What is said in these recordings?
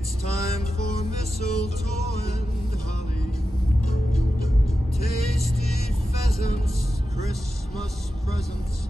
It's time for mistletoe and holly. Tasty pheasants, Christmas presents,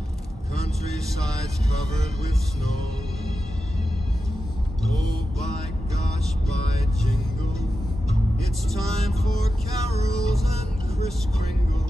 countrysides covered with snow. Oh, by gosh, by jingle, it's time for carols and Kris Kringle.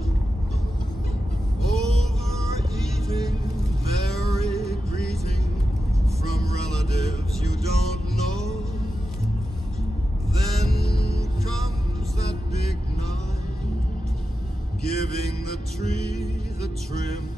Giving the tree the trim.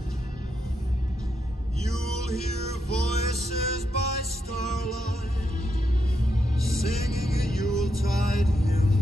You'll hear voices by starlight, singing a Yuletide hymn.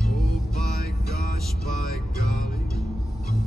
Oh, by gosh, by golly,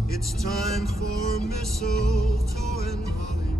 it's time for mistletoe and holly.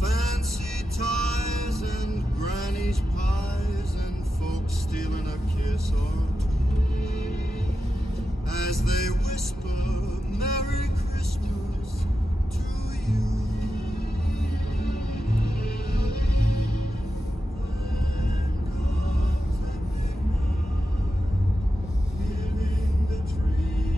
Fancy ties and granny's pies and folks stealing a kiss or two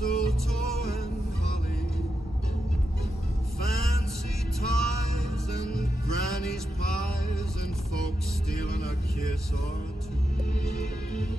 holly. Fancy ties and granny's pies and folks stealing a kiss or two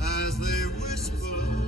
as they whisper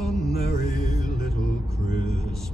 a merry little Christmas.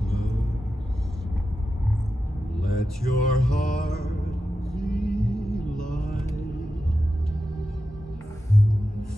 Let your heart be light.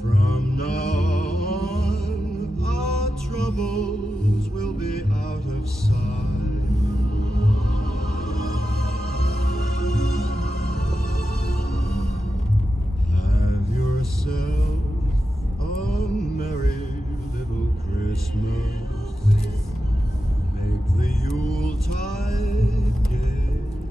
From now on, our troubles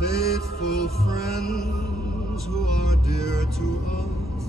Faithful friends who are dear to us,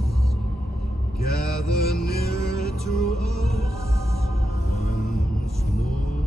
gather near to us once more.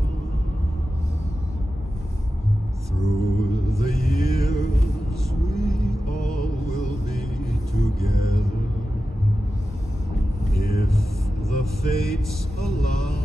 Through the years, we all will be together if the fates allow.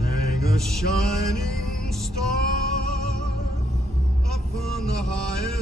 Hang a shining